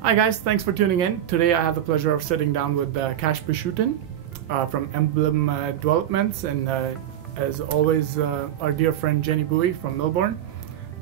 Hi guys, thanks for tuning in. Today I have the pleasure of sitting down with uh, Kash Pashootan uh, from Emblem uh, Developments and uh, as always uh, our dear friend Jenny Bowie from Melbourne.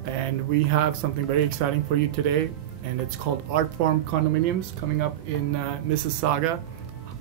And we have something very exciting for you today and it's called Artform Condominiums coming up in uh, Mississauga,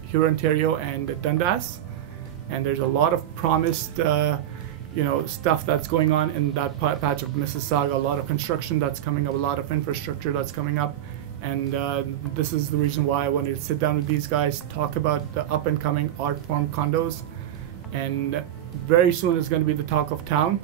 Hurontario and Dundas. And there's a lot of promised you know stuff that's going on in that patch of Mississauga, a lot of construction that's coming up, a lot of infrastructure that's coming up and uh, this is the reason why I wanted to sit down with these guys, talk about the up and coming Artform condos, and very soon it's going to be the talk of town.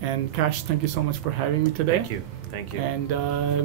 And Kash, thank you so much for having me today. Thank you, thank you. And uh,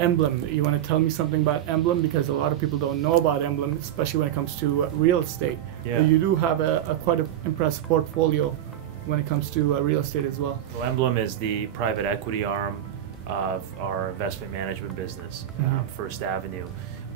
Emblem, you want to tell me something about Emblem because a lot of people don't know about Emblem, especially when it comes to uh, real estate. Yeah. you do have a, a quite an impressive portfolio when it comes to uh, real estate as well. Well, Emblem is the private equity arm of our investment management business, Mhm. um, First Avenue,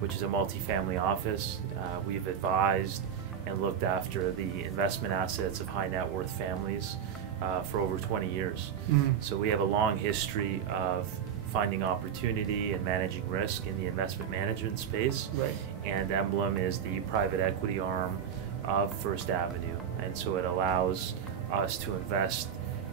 which is a multifamily office. Uh, we've advised and looked after the investment assets of high net worth families uh, for over 20 years. Mhm. So we have a long history of finding opportunity and managing risk in the investment management space. Right. and Emblem is the private equity arm of First Avenue. And so it allows us to invest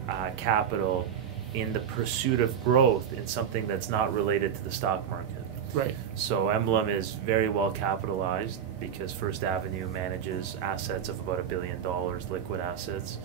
uh, capital in the pursuit of growth in something that's not related to the stock market. Right. So Emblem is very well capitalized because First Avenue manages assets of about a billion dollars, liquid assets.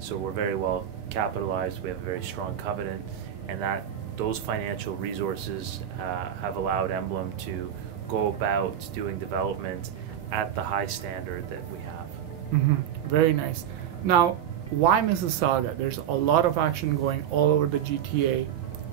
So we're very well capitalized. We have a very strong covenant, and that those financial resources uh, have allowed Emblem to go about doing development at the high standard that we have. hmm Very nice. Now, why Mississauga? There's a lot of action going all over the GTA.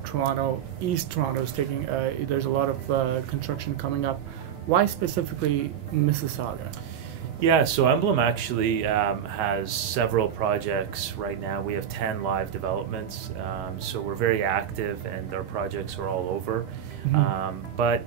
Toronto, East Toronto is taking. Uh, there's a lot of uh, construction coming up. Why specifically Mississauga? Yeah, so Emblem actually um, has several projects right now. We have 10 live developments, um, so we're very active and our projects are all over. Mhm. Um, but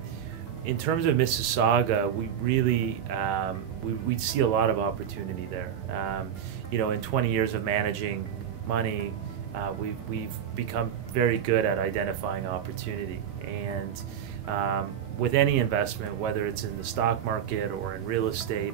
in terms of Mississauga, we really um, we, we see a lot of opportunity there. Um, you know, in 20 years of managing money, uh, we've, we've become very good at identifying opportunity. And um, with any investment, whether it's in the stock market or in real estate,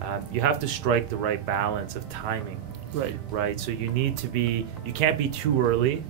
uh, you have to strike the right balance of timing Right. right? So you need to be, you can't be too early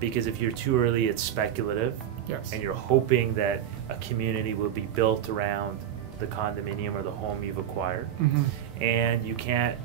because if you're too early, it's speculative Yes. and you're hoping that a community will be built around the condominium or the home you've acquired. hmm And you can't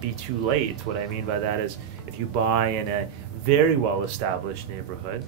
be too late. What I mean by that is if you buy in a very well established neighborhood,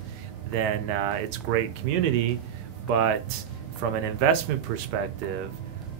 then uh, it's great community, but from an investment perspective,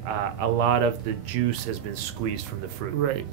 uh, a lot of the juice has been squeezed from the fruit Right.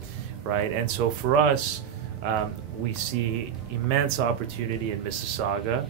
right? And so for us, um, we see immense opportunity in Mississauga.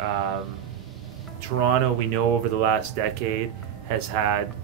Um, Toronto, we know over the last decade, has had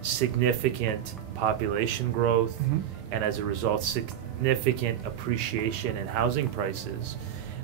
significant population growth hmm and as a result, significant appreciation in housing prices.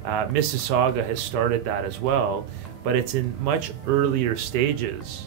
Uh, Mississauga has started that as well, but it's in much earlier stages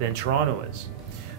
than Toronto is.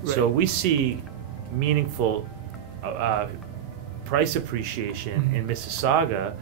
So we see meaningful uh, uh, price appreciation Mhm. in Mississauga,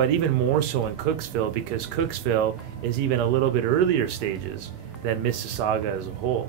but even more so in Cooksville because Cooksville is even a little bit earlier stages than Mississauga as a whole.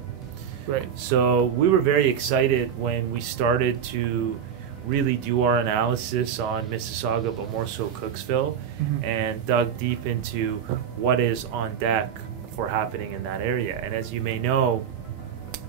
Right. So we were very excited when we started to really do our analysis on Mississauga, but more so Cooksville, Mhm. and dug deep into what is on deck for happening in that area. And as you may know,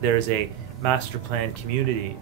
there's a master plan community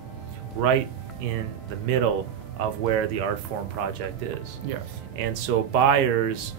right in the middle of where the Artform project is. Yes. And so buyers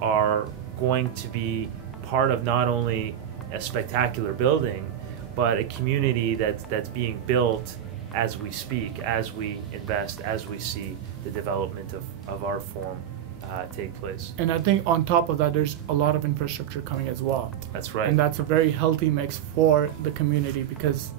are going to be part of not only a spectacular building, but a community that's that's being built as we speak, as we invest, as we see the development of, of Artform uh, take place. And I think on top of that, there's a lot of infrastructure coming as well. That's right. And that's a very healthy mix for the community because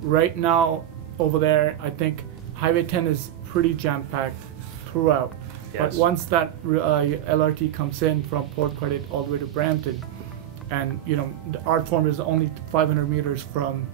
right now over there, I think Highway 10 is pretty jam packed throughout. But once that uh, LRT comes in from Port Credit all the way to Brampton, and you know the Artform is only 500 meters from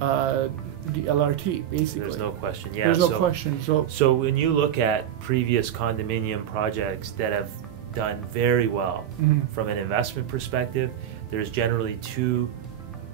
uh, the LRT, basically. There's no question. Yeah. There's no so, question. So So when you look at previous condominium projects that have done very well mhm, from an investment perspective, there's generally two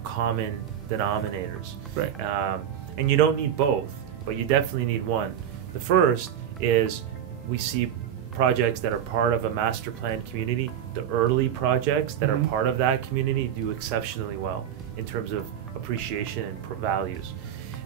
common denominators. Right. Um, and you don't need both, but you definitely need one. The first is we see projects that are part of a master plan community. The early projects that Mhm. are part of that community do exceptionally well in terms of appreciation and values.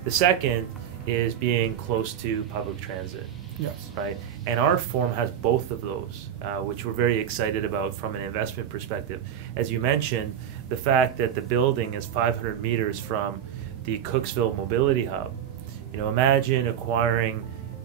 The second is being close to public transit Yes. right? And Artform has both of those, uh, which we're very excited about from an investment perspective. As you mentioned, the fact that the building is 500 meters from the Cooksville Mobility Hub. You know, imagine acquiring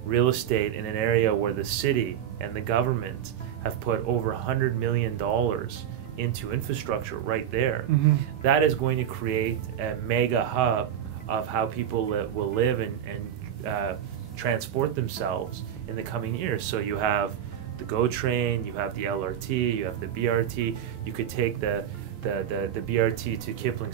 real estate in an area where the city and the government have put over 100 million dollars into infrastructure right there. hmm That is going to create a mega hub of how people will live and, and uh, transport themselves in the coming years. So you have the GO train, you have the LRT, you have the BRT. You could take the the, the, the BRT to Kipling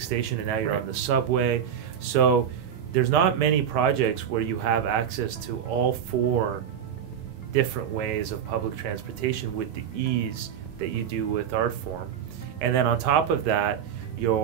Station, and now you're Right. on the subway. So there's not many projects where you have access to all four different ways of public transportation with the ease that you do with Artform. And then on top of that, you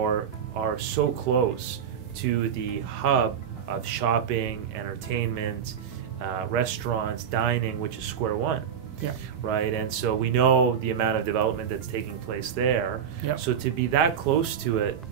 are so close to the hub of shopping, entertainment, uh, restaurants, dining, which is Square One, Yeah. right? And so we know the amount of development that's taking place there. Yeah. So to be that close to it,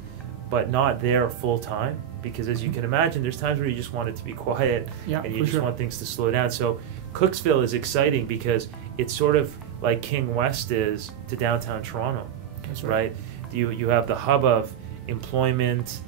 but not there full time, because as you can imagine, there's times where you just want it to be quiet Yeah, and you just sure. want things to slow down. So Cooksville is exciting because it's sort of like King West is to downtown Toronto, That's right? You you have the hub of employment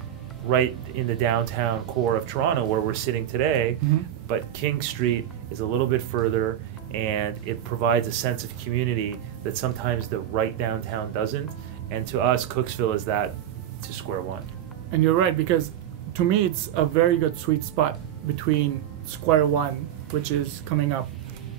right in the downtown core of Toronto where we're sitting today, Mhm. but King Street is a little bit further and it provides a sense of community that sometimes the right downtown doesn't. And to us, Cooksville is that to square one. And you're right because to me it's a very good sweet spot between Square One, which is coming up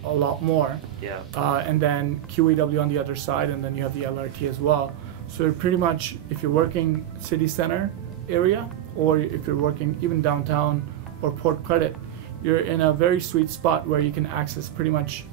a lot more, Yeah. uh, and then QEW on the other side, and then you have the LRT as well. So you're pretty much, if you're working city center area, or if you're working even downtown or Port Credit, you're in a very sweet spot where you can access pretty much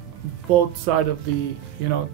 both side of the you know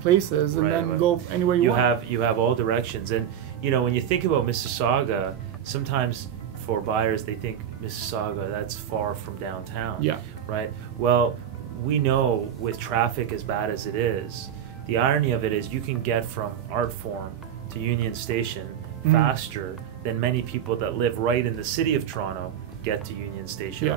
places, and Right, then go anywhere you, you want. have you have all directions and you know when you think about mississauga sometimes for buyers they think mississauga that's far from downtown Yeah. right well we know with traffic as bad as it is the irony of it is you can get from Artform to union station Mhm. faster than many people that live right in the city of toronto get to union station Yeah.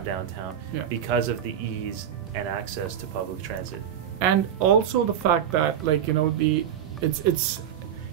or downtown Yeah. because of the ease and access to public transit and also the fact that like you know the it's it's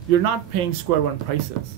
you're not paying square one prices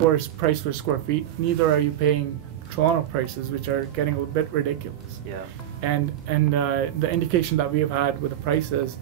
for s- price per square feet neither are you paying toronto prices which are getting a bit ridiculous. Yeah. And and uh, the indication that we have had with the prices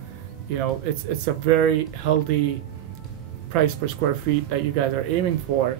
you know it's it's a very healthy price per square feet that you guys are aiming for.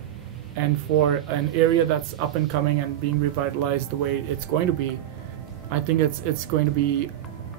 And for an area that's up and coming and being revitalized the way it's going to be i think it's it's going to be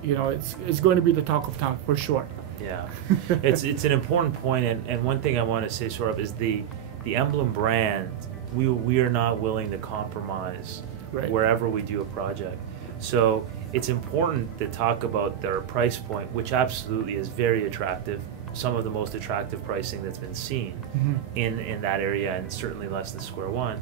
you know it's it's going to be the talk of town for sure. Yeah, it's it's an important point, and, and one thing I want to say sort of is the the emblem brand. We we are not willing to compromise Right. wherever we do a project. So it's important to talk about their price point, which absolutely is very attractive. Some of the most attractive pricing that's been seen Mhm. in in that area, and certainly less than Square One.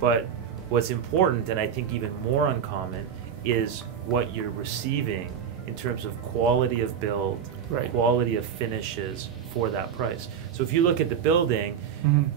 But what's important, and I think even more uncommon, is what you're receiving in terms of quality of build, Right. quality of finishes for that price. So if you look at the building, Mhm.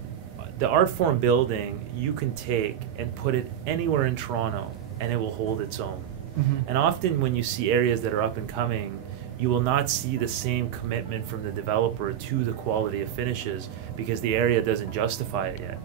The Artform building you can take and put it anywhere in Toronto and it will hold its own. Mhm. And often when you see areas that are up and coming, you will not see the same commitment from the developer to the quality of finishes because the area doesn't justify it yet.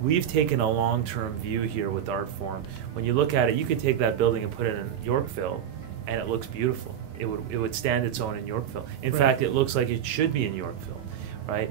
We've taken a long-term view here with Artform. When you look at it, you could take that building and put it in Yorkville and it looks beautiful. It would it would stand its own in Yorkville. In Right. fact, it looks like it should be in Yorkville, right?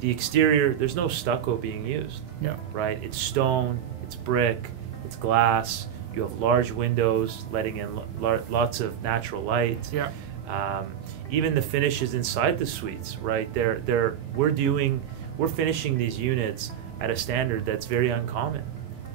The exterior, there's no stucco being used yeah right? It's stone, it's brick, it's glass. You have large windows letting in lots of natural light. yeah Um, even the finishes inside the suites, right? They're they're we're doing we're finishing these units at a standard that's very uncommon,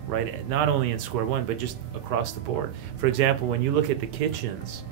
right? Not only in Square One, but just across the board. For example, when you look at the kitchens,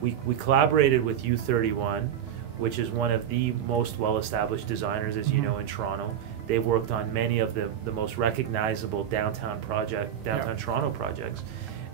we we collaborated with U31, which is one of the most well-established designers, as you Mhm. know, in Toronto. They've worked on many of the, the most recognizable downtown project, downtown Yeah. Toronto projects,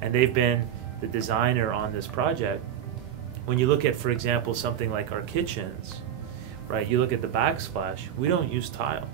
and they've been the designer on this project. When you look at, for example, something like our kitchens, right? You look at the backsplash. We don't use tile,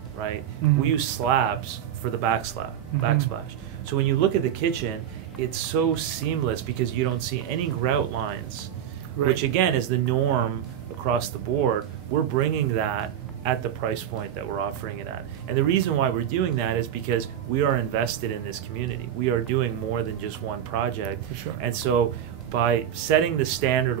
right? Mhm. We use slabs for the backslab, Mhm. backsplash. So when you look at the kitchen, it's so seamless because you don't see any grout lines, Right. which again is the norm across the board. We're bringing that at the price point that we're offering it at. And the reason why we're doing that is because we are invested in this community. We are doing more than just one project. Sure. And so by setting the standard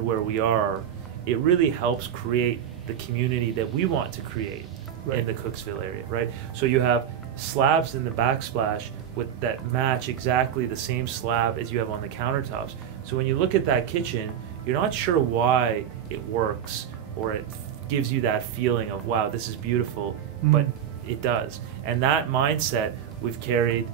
where we are, it really helps create the community that we want to create in the Cooksville area, right? So you have slabs in the backsplash with that match exactly the same slab as you have on the countertops. So when you look at that kitchen, you're not sure why it works or it gives you that feeling of wow, this is beautiful, but Mhm. it does. And that mindset we've carried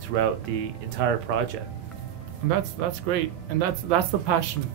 throughout the entire project. And that's that's great, and that's that's the passion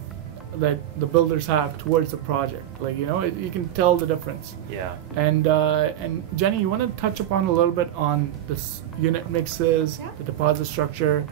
that the builders have towards the project. Like you know, it, you can tell the difference. Yeah. And uh, and Jenny, you want to touch upon a little bit on this unit mixes, Yeah. the deposit structure,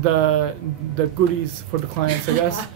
the the goodies for the clients, I guess.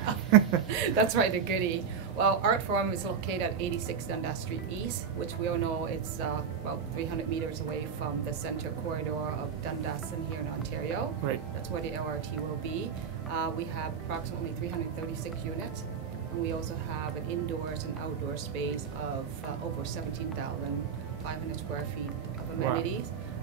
That's right, the goodie. Well, Artform is located at 86 Dundas Street East, which we all know it's uh, about 300 meters away from the center corridor of Dundas and Hurontario. right. That's where the LRT will be. Uh, we have approximately 336 units, and we also have an indoors and outdoor space of uh, over 17,500 square feet of Wow.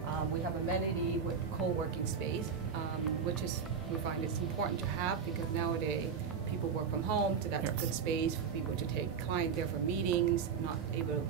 Um, we have amenity with co-working space, um, which is we find it's important to have because nowadays people work from home, so that's Yes. a good space for people to take clients there for meetings, not able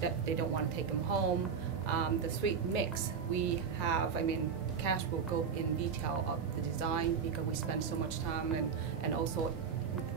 that they don't want to take them home. Um, the suite mix, we have, I mean, Kash will go in detail of the design because we spend so much time and, and also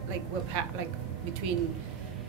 like we're like between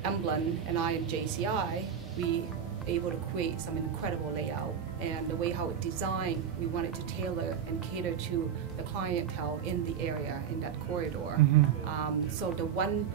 Emblem and I and JCI, we able to create some incredible layout and the way how it designed, we wanted to tailor and cater to the clientele in the area in that corridor. Mhm. Um, so the one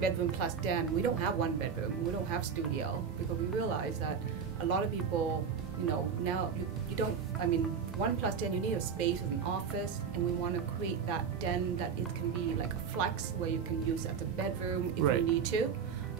bedroom plus den, we don't have one bedroom, we don't have studio because we realize that a lot of people, you know, now you, you don't, I mean, one plus den, you need a space with an office and we want to create that den that it can be like a flex where you can use as a bedroom if Right. you need to.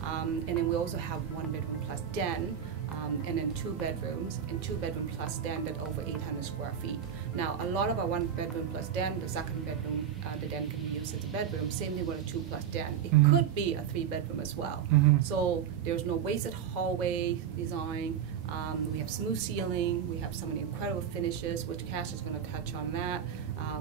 Um, and then we also have one bedroom plus den, um, and then two bedrooms, and two bedroom plus den that over 800 square feet. Now, a lot of our one bedroom plus den, the second bedroom, uh, the den can be used as a bedroom. Same thing with a two plus den. It Mhm. could be a three bedroom as well. Mhm. So there's no wasted hallway design. Um, we have smooth ceiling. We have some incredible finishes, which Kash is going to touch on that. Uh,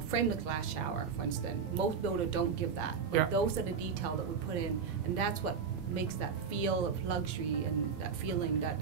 frameless glass shower, for instance. Most builders don't give that, but Yeah. those are the detail that we put in, and that's what makes that feel of luxury and that feeling that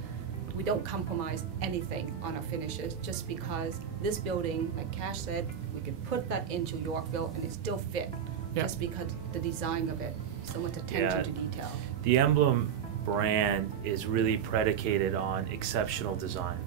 we don't compromise anything on our finishes just because this building, like Kash said, we could put that into Yorkville and it still fit Yeah. just because the design of it, so much attention Yeah. to detail. The emblem brand is really predicated on exceptional design,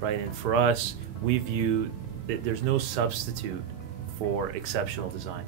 right? And for us, we view that there's no substitute for exceptional design.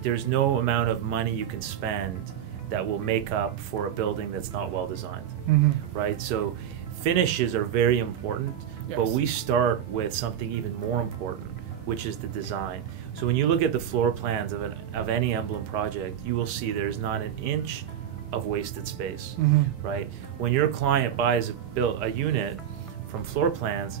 There's no amount of money you can spend that will make up for a building that's not well designed, Mhm. right? So finishes are very important, but we start with something even more important, which is the design. So when you look at the floor plans of, an, of any emblem project, you will see there's not an inch of wasted space, Mhm. right? When your client buys a build a unit from floor plans,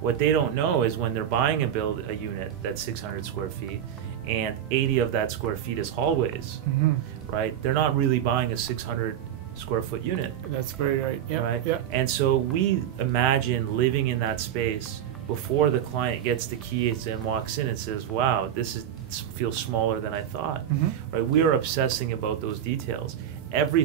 what they don't know is when they're buying a build a unit that's 600 square feet, and 80 of that square feet is hallways, Mhm. right? They're not really buying a 600 square foot unit That's very right. Yeah. right? Yeah. And so we imagine living in that space before the client gets the keys and walks in and says, "Wow, this is feels smaller than I thought." Mhm. Right? We are obsessing about those details. Every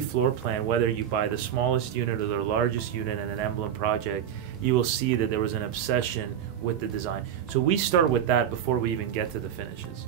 floor plan, whether you buy the smallest unit or the largest unit in an emblem project, you will see that there was an obsession with the design. So we start with that before we even get to the finishes.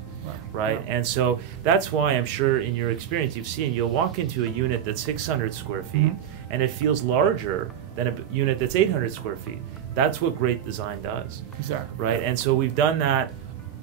Right? And so that's why I'm sure in your experience you've seen you'll walk into a unit that's 600 square feet Mhm. and it feels larger than a unit that's 800 square feet. That's what great design does, Exactly. right? And so we've done that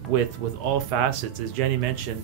with with all facets. As Jenny mentioned,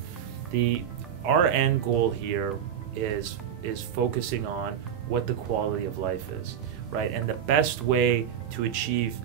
the our end goal here is is focusing on what the quality of life is, right? And the best way to achieve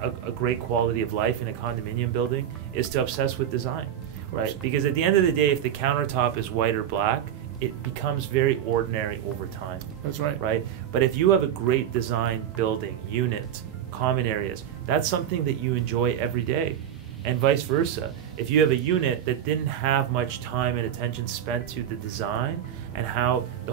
a, a great quality of life in a condominium building is to obsess with design, right? Because at the end of the day, if the countertop is white or black, it becomes very ordinary over time, That's right. right? But if you have a great design building, unit, common areas, that's something that you enjoy every day. And vice versa. If you have a unit that didn't have much time and attention spent to the design and how the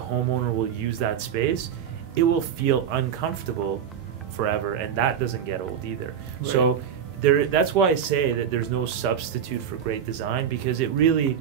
homeowner will use that space, it will feel uncomfortable forever and that doesn't get old either. So there that's why I say that there's no substitute for great design because it really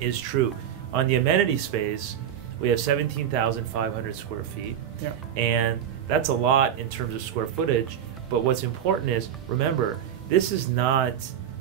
is true. On the amenity space, we have 17,500 square feet Yeah. and that's a lot in terms of square footage. But what's important is remember, this is not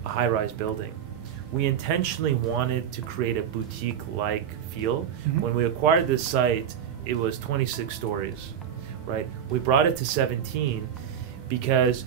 a high rise building. We intentionally wanted to create a boutique like feel. Mhm. When we acquired this site, it was 26 stories, right? We brought it to 17 because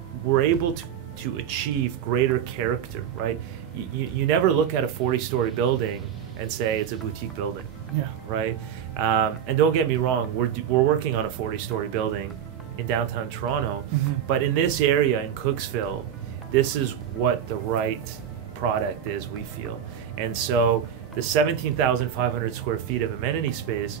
we're able to, to achieve greater character, right? You, you, you never look at a 40 story building and say it's a boutique building Yeah. right? Um, and don't get me wrong, we're, we're working on a 40 story building in downtown Toronto, Mhm. but in this area in Cooksville, this is what the right product is, we feel. And so the 17,500 square feet of amenity space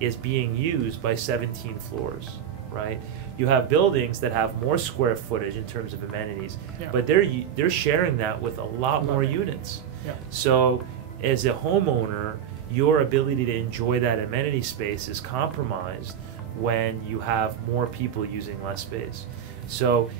is being used by 17 floors, right? You have buildings that have more square footage in terms of amenities, Yeah. but they're they're sharing that with a lot more it. units. Yeah. So, as a homeowner, your ability to enjoy that amenity space is compromised when you have more people using less space. So,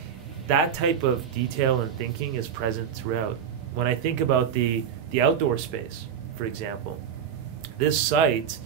that type of detail and thinking is present throughout. When I think about the the outdoor space, for example, this site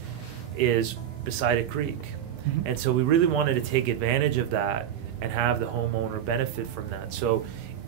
is beside a creek. Mhm. And so we really wanted to take advantage of that and have the homeowner benefit from that. So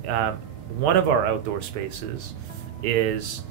um, one of our outdoor spaces is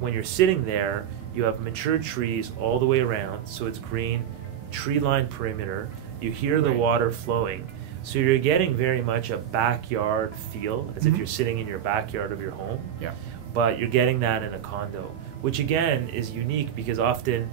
when you're sitting there, you have mature trees all the way around, so it's green, tree lined perimeter. You hear the Right. water flowing. So you're getting very much a backyard feel, as if Mhm. you're sitting in your backyard of your home Yeah. but you're getting that in a condo, which again is unique because often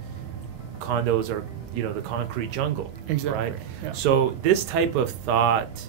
condos are you know the concrete jungle, Exactly. right? Yeah. So this type of thought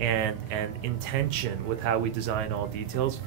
and and intention with how we design all details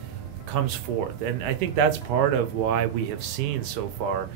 comes forth, and I think that's part of why we have seen so far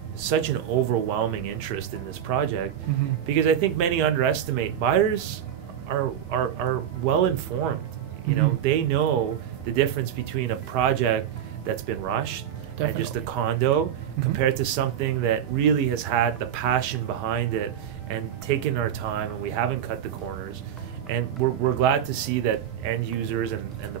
such an overwhelming interest in this project Mhm. because I think many underestimate buyers are are, are well informed. You know, Mhm. they know the difference between a project that's been rushed and just a condo Mhm. compared to something that really has had the passion behind it and taken our time and we haven't cut the corners. And we're, we're glad to see that end users and, and the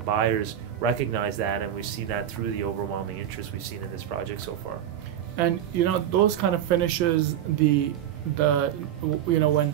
buyers recognize that and we've seen that through the overwhelming interest we've seen in this project so far. and you know those kind of finishes the the you know when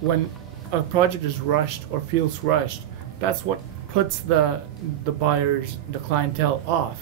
when a project is rushed or feels rushed that's what puts the the buyers the clientele off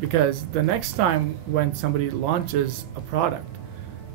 because the next time when somebody launches a product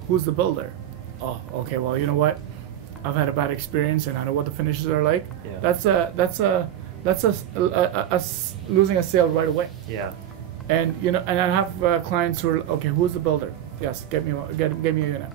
who's the builder oh okay well you know what i've had a bad experience and i know what the finishes are like Yeah. that's a that's a that's a, a, a- a losing a sale right away Yeah. and you know, and I have uh, clients who are okay. Who's the builder? Yes, get me get get me a unit.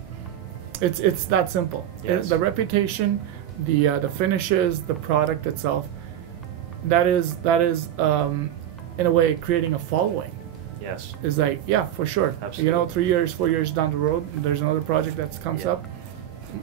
It's it's that simple. Uh, Yes. The reputation, the uh, the finishes, the product itself. That is that is um, in a way creating a following. Yes. Is like yeah, for sure. Absolutely. You know, three years, four years down the road, there's another project that comes Yeah. up.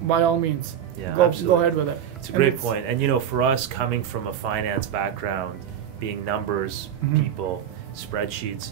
By all means, Yeah, go absolutely. go ahead with it. It's a And great point. And you know, for us coming from a finance background, being numbers Mhm. people, spreadsheets,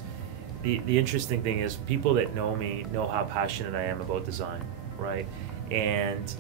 the the interesting thing is people that know me know how passionate I am about design, right? And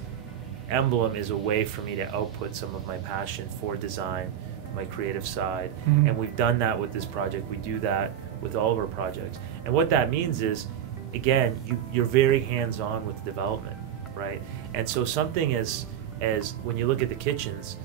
Emblem is a way for me to output some of my passion for design, my creative side. Mhm. And we've done that with this project. We do that with all of our projects. And what that means is again, you you're very hands-on with development, right? And so something as as when you look at the kitchens,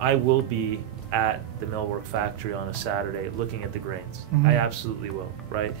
I will be at the millwork factory on a Saturday looking at the grains. Mhm. I absolutely will, right?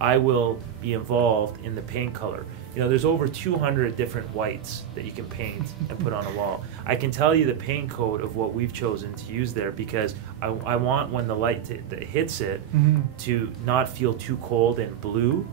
I will be involved in the paint color. You know, there's over 200 different whites that you can paint and put on a wall. I can tell you the paint code of what we've chosen to use there because I, I want when the light t- that hits it Mhm. to not feel too cold and blue,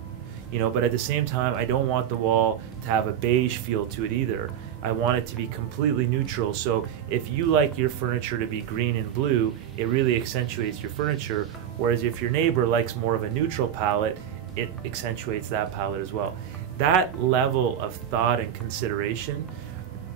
you know, but at the same time, I don't want the wall to have a beige feel to it either. I want it to be completely neutral. So if you like your furniture to be green and blue, it really accentuates your furniture. Whereas if your neighbor likes more of a neutral palette, it accentuates that palette as well. That level of thought and consideration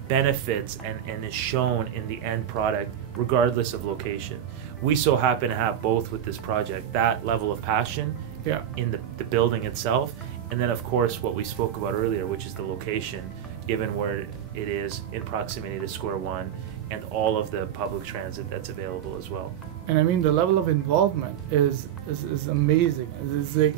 benefits and, and is shown in the end product regardless of location. We so happen to have both with this project that level of passion Yeah. in the, the building itself, and then, of course, what we spoke about earlier, which is the location, given where it is in proximity to Square One and all of the public transit that's available as well. And I mean, the level of involvement is is, is amazing. It's like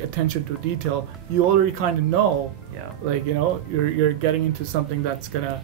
attention to detail. You already kind of know, Yeah. like you know, you're you're getting into something that's gonna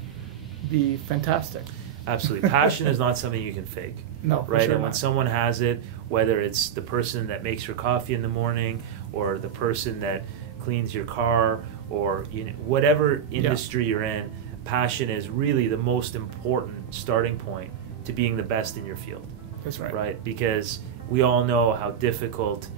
be fantastic. Absolutely. Passion is not something you can fake. No, right? sure and when not. someone has it, whether it's the person that makes your coffee in the morning, or the person that cleans your car, or you know, whatever industry you're in, passion is really the most important starting point to being the best in your field, That's right. right? Because we all know how difficult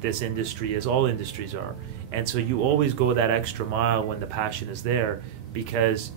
this industry is. All industries are, and so you always go that extra mile when the passion is there because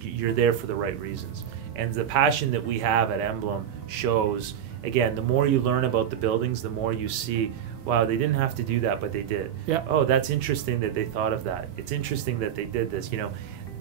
you're there for the right reasons. And the passion that we have at Emblem shows, again, the more you learn about the buildings, the more you see, wow, they didn't have to do that, but they did. Yeah. Oh, that's interesting that they thought of that. It's interesting that they did this. You know,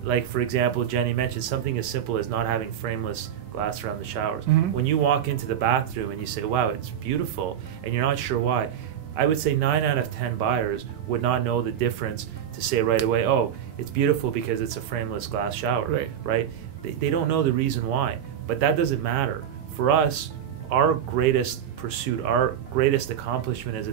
like for example, Jenny mentioned something as simple as not having frameless glass around the showers. Mhm. When you walk into the bathroom and you say, wow, it's beautiful, and you're not sure why, I would say nine out of ten buyers would not know the difference to say right away, oh, it's beautiful because it's a frameless glass shower, Right. right? They, they don't know the reason why, but that doesn't matter. For us, our greatest pursuit, our greatest accomplishment as a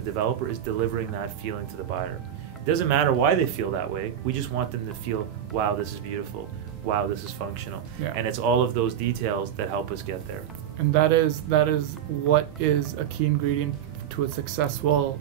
developer is delivering that feeling to the buyer. It doesn't matter why they feel that way. We just want them to feel, wow, this is beautiful. Wow, this is functional. Yeah. And it's all of those details that help us get there. and that is that is what is a key ingredient to a successful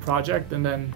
project and then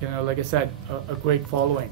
you know like i said a, a great following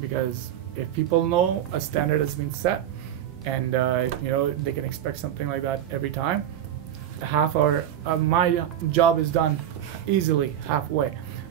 because if people know a standard has been set and uh, you know they can expect something like that every time half our uh, my job is done easily halfway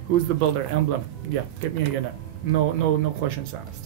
who's the builder? Emblem. Yeah get me a unit. No no no questions asked.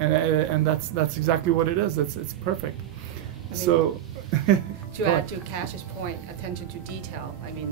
And uh, and that's that's exactly what it is. It's it's perfect. I mean, so To add to Kash's point, attention to detail, I mean,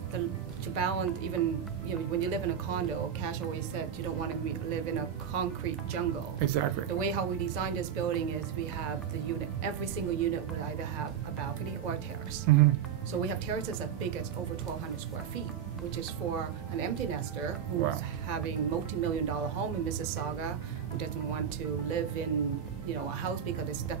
the, to balance even, you know, when you live in a condo, Kash always said you don't wanna live in a concrete jungle. exactly. The way how we designed this building is we have the unit, every single unit would either have a balcony or a terrace. hmm So we have terraces as big as over twelve hundred square feet, which is for an empty nester who's Wow. having multi-million dollar home in Mississauga, who doesn't want to live in, you know, a house because they step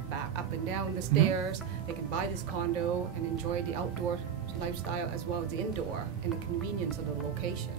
back up and down the stairs. They can buy this condo and enjoy the outdoor lifestyle as well as the indoor and the convenience of the location.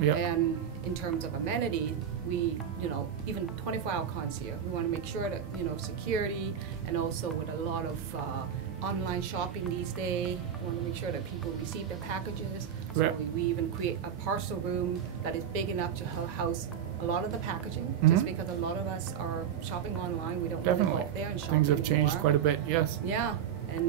yeah And in terms of amenities, we, you know, even twenty-four hour concierge, we wanna make sure that, you know, security and also with a lot of, uh, online shopping these days, we wanna make sure that people receive their packages. So Right. we, we even create a parcel room that is big enough to house a lot of the packaging, just Mhm. because a lot of us are shopping online, we don't really go Definitely. out there and shop Things have changed anymore. quite a bit, yes. Yeah, and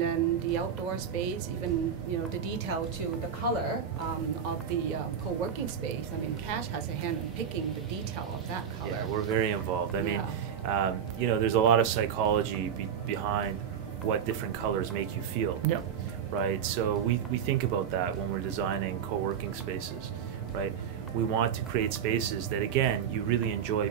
then the outdoor space, even, you know, the detail to the color um, of the uh, co-working space. I mean, Kash has a hand in picking the detail of that color. Yeah, we're very involved. I mean, um, you know, there's a lot of psychology be- behind what different colors make you feel, Yep. Right? So we, we think about that when we're designing co-working spaces, right? We want to create spaces that, again, you really enjoy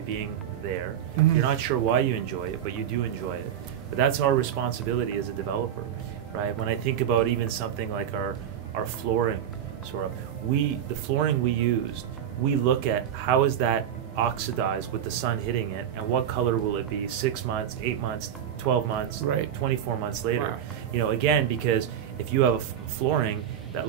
being there. Mhm. You're not sure why you enjoy it, but you do enjoy it. But that's our responsibility as a developer, right? When I think about even something like our, our flooring, sort of, we, the flooring we used, we look at how is that oxidized with the sun hitting it and what color will it be six months, eight months, 12 months, Right. 24 months later. Wow. You know, again, because if you have a f- flooring that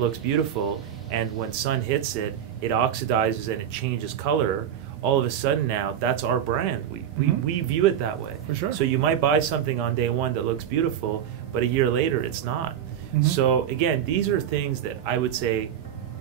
looks beautiful and when sun hits it, it oxidizes and it changes color, all of a sudden now that's our brand. We, we, Mhm. we view it that way. For sure. So you might buy something on day one that looks beautiful, but a year later it's not. Mhm. So again, these are things that I would say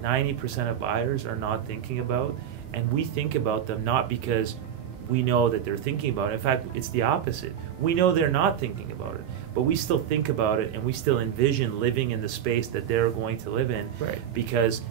90% of buyers are not thinking about, and we think about them not because we know that they're thinking about it. In fact, it's the opposite. We know they're not thinking about it, but we still think about it and we still envision living in the space that they're going to live in Right. because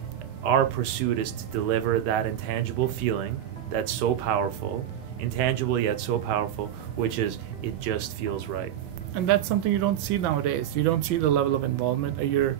our pursuit is to deliver that intangible feeling that's so powerful intangible yet so powerful, which is it just feels right. and that's something you don't see nowadays. You don't see the level of involvement that you're,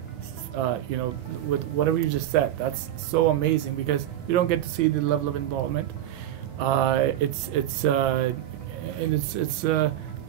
uh, you know, with whatever you just said. That's so amazing because you don't get to see the level of involvement. Uh, it's it's uh, and it's it's.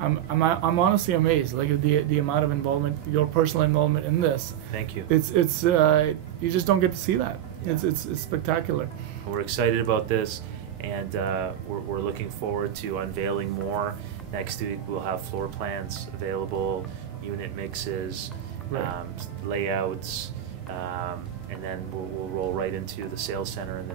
I'm, I'm I'm honestly amazed, like the the amount of involvement, your personal involvement in this. Thank you. It's it's uh, you just don't get to see that. It's it's it's spectacular. We're excited about this, and uh, we're, we're looking forward to unveiling more. Next week, we'll have floor plans available, unit mixes, Right. um, layouts, um, and then we'll, we'll roll right into the sales center in the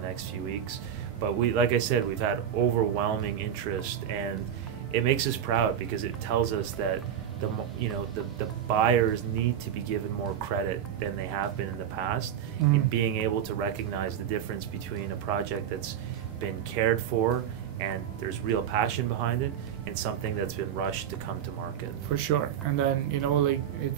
next few weeks. But we, like I said, we've had overwhelming interest, and it makes us proud because it tells us that the you know the, the buyers need to be given more credit than they have been in the past in Mm. being able to recognize the difference between a project that's been cared for and there's real passion behind it and something that's been rushed to come to market. For sure, and then you know, like it,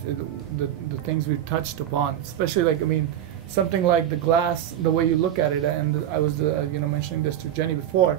it, the the things we've touched upon, especially like I mean, something like the glass, the way you look at it, and I was uh, you know mentioning this to Jenny before.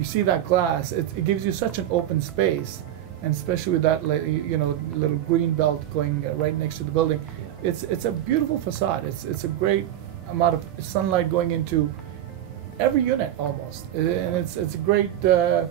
You see that glass, it, it gives you such an open space, and especially with that you know little green belt going uh, right next to the building, it's it's a beautiful facade. It's it's a great amount of sunlight going into every unit almost, and it's it's a great. Uh,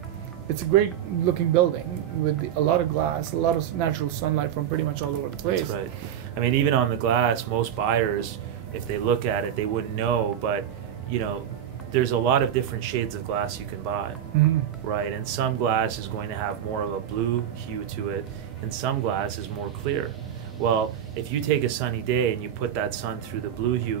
it's a great looking building with a lot of glass, a lot of natural sunlight from pretty much all over the place. That's right. I mean, even on the glass, most buyers, if they look at it, they wouldn't know, but you know, there's a lot of different shades of glass you can buy, Mhm. right? And some glass is going to have more of a blue hue to it, and some glass is more clear. Well, if you take a sunny day and you put that sun through the blue hue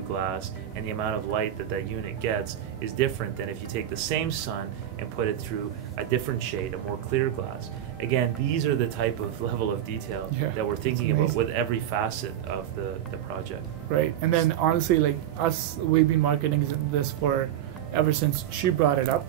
glass, and the amount of light that that unit gets is different than if you take the same sun and put it through a different shade, a more clear glass. Again, these are the type of level of detail Yeah, that we're thinking about with every facet of the, the project. Right, and then honestly, like us, we've been marketing this for ever since she brought it up,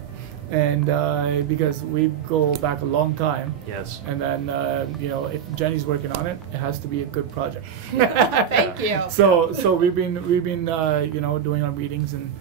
and uh, because we go back a long time, Yes. and then uh, you know if Jenny's working on it, it has to be a good project. Thank you. So so we've been we've been uh, you know doing our meetings, and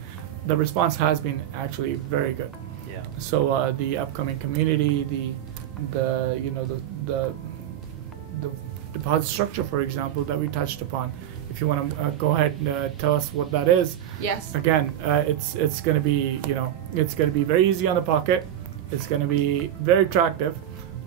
the response has been actually very good. Yeah. So uh, the upcoming community, the the you know the the the deposit structure, for example, that we touched upon. If you want to uh, go ahead and uh, tell us what that is, Yes. again, uh, it's it's going to be you know it's going to be very easy on the pocket. It's going to be very attractive.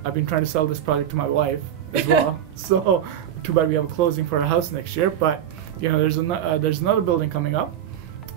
I've been trying to sell this project to my wife as well. so too bad we have a closing for a house next year, but you know there's an, uh, there's another building coming up.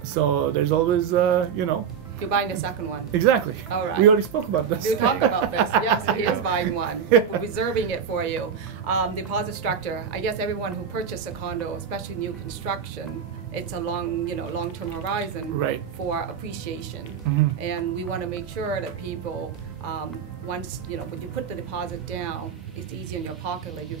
So there's always uh, you know You're buying the second one. exactly. All right. We already spoke about this. We talked about this. Yes, he is buying one. We're reserving it for you. Um, deposit structure. I guess everyone who purchased a condo, especially new construction, it's a long, you know, long-term horizon Right. for appreciation. Mhm. And we want to make sure that people, um, once, you know, when you put the deposit down, it's easy in your pocket, like you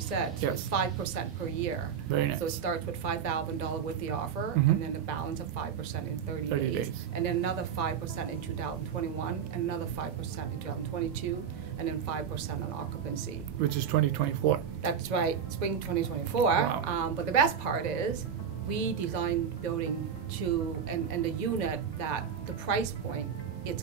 said. So it's five percent per year. Very nice. So it starts with five thousand dollar with the offer, Mhm. and then the balance of five percent in thirty 30 days. days. And then another five percent in two thousand twenty-one, and another five percent in two thousand twenty-two, and then five percent on occupancy. Which is 2024. That's right, spring twenty twenty-four. Wow. Um, but the best part is, we designed building to, and, and the unit that, the price point, it's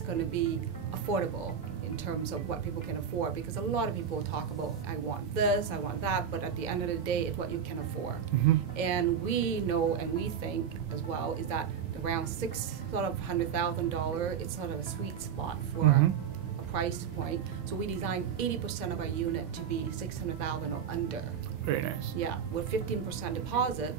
gonna be affordable in terms of what people can afford, because a lot of people talk about, I want this, I want that, but at the end of the day, it's what you can afford. Mhm. And we know and we think as well is that around six sort of hundred thousand dollar, it's sort of a sweet spot for Mhm. a price point. So we designed eighty percent of our unit to be six hundred thousand or under. Very nice. Yeah, with fifteen percent deposit,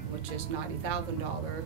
which is ninety thousand dollar.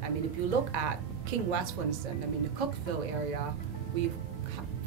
I mean, if you look at King West, for instance, I mean, the Cooksville area, we've,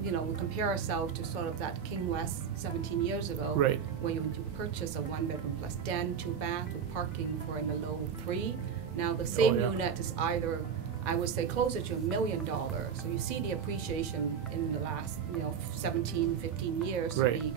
you know, we compare ourselves to sort of that King West seventeen years ago. Right. Where you, you purchase a one bedroom plus den, two bath with parking for in the low three. Now, the same yeah. unit is either, I would say closer to a million dollars. So you see the appreciation in the last, you know, 17, 15 years to Right. be,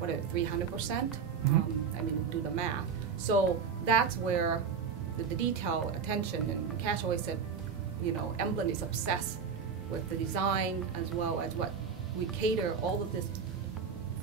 what, three hundred percent? Mhm. Um, I mean, do the math. So that's where the, the detail, attention, and Kash always said, you know, Emblem is obsessed with the design as well as what we cater all of this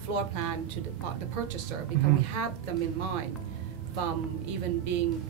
floor plan to the, the purchaser because we Mhm. have them in mind from even being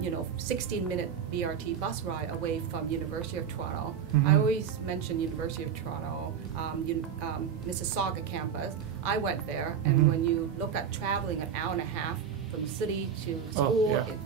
you know, 16 minute BRT bus ride away from University of Toronto. I Mhm. always mention University of Toronto, um, un- um, Mississauga campus. I went there, and Mhm. when you look at traveling an hour and a half from the city to Oh, school, yeah. it,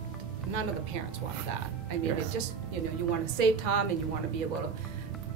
none of the parents want that. I mean, Yes. it just you know you want to save time and you want to be able to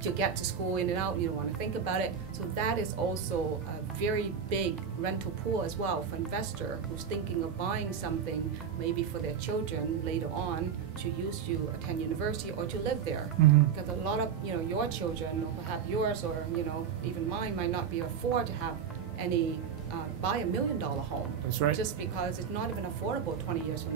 to get to school in and out. You don't want to think about it. So that is also a very big rental pool as well for investor who's thinking of buying something maybe for their children later on to use to attend university or to live there. Mhm. Because a lot of you know your children or perhaps yours or you know even mine might not be afford to have any uh, buy a million dollar home. That's right. Just because it's not even affordable 20 years from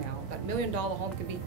now. That million dollar home could be,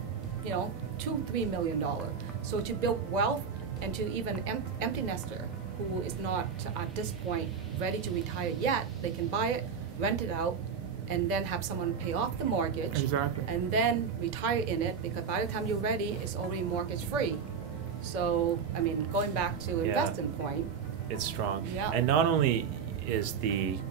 you know, two, three million dollar. So to build wealth and to even em- empty nester who is not at this point ready to retire yet, they can buy it, rent it out, and then have someone pay off the mortgage. Exactly. And then retire in it because by the time you're ready, it's already mortgage free. So, I mean, going back to Yeah. investing point, It's strong. Yeah. And not only is the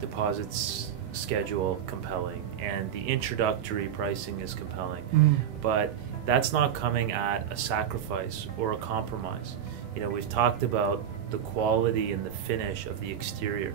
deposits schedule compelling and the introductory pricing is compelling, Mhm. but that's not coming at a sacrifice or a compromise. You know, we've talked about the quality and the finish of the exterior,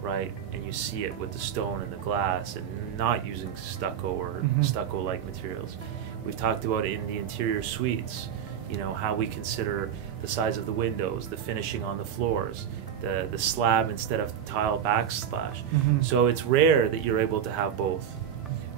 right? And you see it with the stone and the glass and not using stucco or Mhm. stucco like materials. We've talked about in the interior suites, you know, how we consider the size of the windows, the finishing on the floors, the, the slab instead of tile backsplash. Mhm. So it's rare that you're able to have both,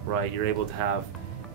right? You're able to have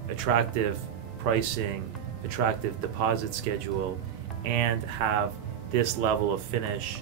attractive pricing, attractive deposit schedule, and have this level of finish,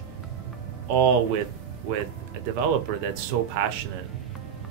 all with with a developer that's so passionate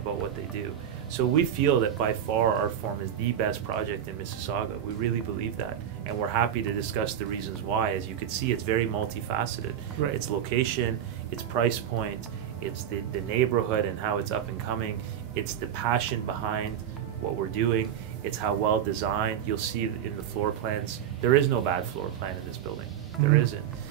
about what they do. So we feel that by far Artform is the best project in Mississauga. We really believe that, and we're happy to discuss the reasons why. As you can see, it's very multifaceted. Right. Its location, its price point, it's the, the neighborhood and how it's up and coming. It's the passion behind what we're doing. It's how well designed. You'll see in the floor plans. There is no bad floor plan in this building. There Mhm. isn't.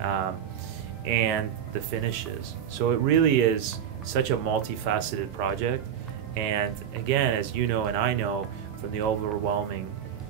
Um, and the finishes. So it really is such a multifaceted project. And again, as you know and I know from the overwhelming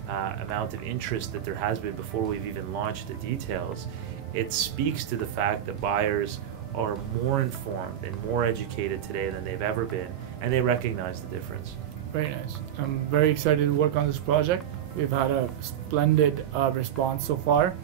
uh, amount of interest that there has been before we've even launched the details, it speaks to the fact that buyers are more informed and more educated today than they've ever been, and they recognize the difference. Very nice. I'm very excited to work on this project. We've had a splendid uh, response so far.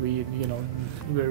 We, you know, we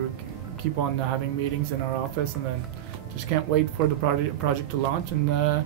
keep on having meetings in our office, and then just can't wait for the project project to launch and, uh,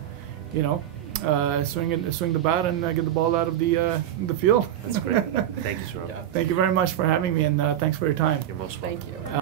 you know, uh, swing it, swing the bat and uh, get the ball out of the uh, the field. That's great. Thank you, Saurabh. Thank you very much for having me, and uh, thanks for your time. You're most welcome. thank you. Uh,